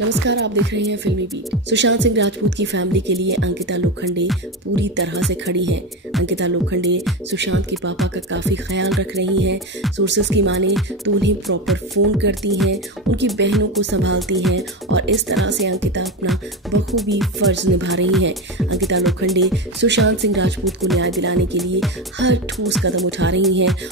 नमस्कार, आप देख रहे हैं फिल्मी बीट। सुशांत सिंह राजपूत की फैमिली के लिए अंकिता लोखंडे पूरी तरह से खड़ी हैं। अंकिता लोखंडे सुशांत के पापा का काफ़ी ख्याल रख रही हैं। सोर्सेस की माने तो उन्हें प्रॉपर फ़ोन करती हैं, उनकी बहनों को संभालती हैं और इस तरह से अंकिता अपना बखूबी फ़र्ज़ निभा रही हैं। अंकिता लोखंडे सुशांत सिंह राजपूत को न्याय दिलाने के लिए हर ठोस कदम उठा रही हैं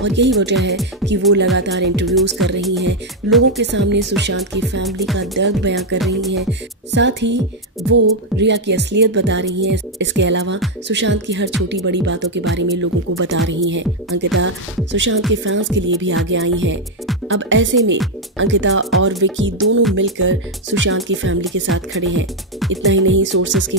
और यही वजह है कि वो लगातार इंटरव्यूज़ कर रही हैं। लोगों के सामने सुशांत की फैमिली का दर्द बयां कर रही हैं। साथ ही वो रिया की असलियत बता रही हैं। इसके अलावा सुशांत की हर छोटी बड़ी बातों के बारे में लोगों को बता रही हैं। अंकिता सुशांत के फैंस के लिए भी आगे आई हैं। अब ऐसे में अंकिता और विकी दोनों मिलकर सुशांत की फैमिली के साथ खड़े हैं। इतना ही नहीं सोर्सेस की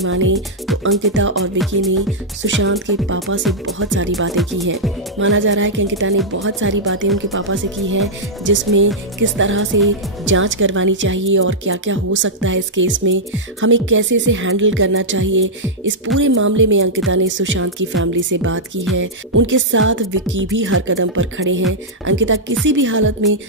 माने तो अंकिता और विकी ने सुशांत के पापा से बहुत सारी बातें की हैं। माना जा रहा है कि अंकिता ने बहुत सारी बातें उनके पापा से की हैं, जिसमें किस तरह से जाँच करवानी चाहिए और क्या क्या हो सकता है इस केस में, हमें कैसे इसे हैंडल करना चाहिए। इस पूरे मामले में अंकिता ने सुशांत की फैमिली से बात की है। उनके साथ विक्की भी हर कदम पर खड़े हैं। अंकिता किसी भी हालत में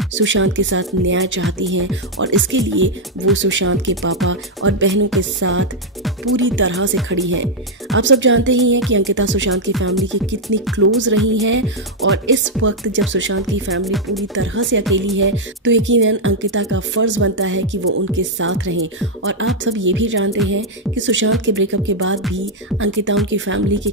सुशांत के साथ न्याय चाहती हैं और इसके लिए वो सुशांत के पापा और बहनों के साथ पूरी तरह से खड़ी है। आप सब जानते ही हैं कि अंकिता सुशांत की फैमिली की कितनी क्लोज रही हैं और इस वक्त जब सुशांत की फैमिली पूरी तरह से अकेली है तो यकीनन अंकिता का फ़र्ज़ बनता है कि वो उनके साथ रहें। और आप सब ये भी जानते हैं कि सुशांत के ब्रेकअप के बाद भी अंकिता उनकी फैमिली की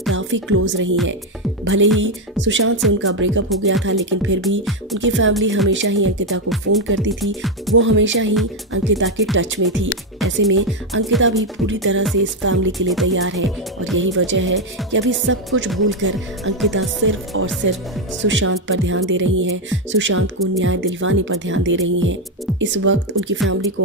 काफ़ी क्लोज रही है। भले ही सुशांत से उनका ब्रेकअप हो गया था, लेकिन फिर भी उनकी फैमिली हमेशा ही अंकिता को फ़ोन करती थी। वो हमेशा ही अंकिता के टच में थी। ऐसे में अंकिता भी पूरी तरह से इस फैमिली के लिए तैयार है और यही वजह है कि अभी सब कुछ भूलकर अंकिता सिर्फ़ और सिर्फ़ सुशांत पर ध्यान दे रही है। सुशांत को न्याय दिलवाने पर ध्यान दे रही है। इस वक्त उनकी फैमिली को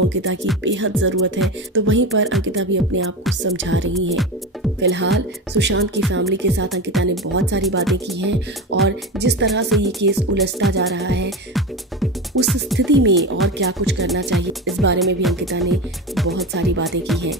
अंकिता की बेहद ज़रूरत है तो वहीं पर अंकिता भी अपने आप को समझा रही है। फ़िलहाल, सुशांत की फैमिली के साथ अंकिता ने बहुत सारी बातें की हैं और जिस तरह से ये केस उलझता जा रहा है उस स्थिति में और क्या कुछ करना चाहिए? इस बारे में भी अंकिता ने बहुत सारी बातें की हैं।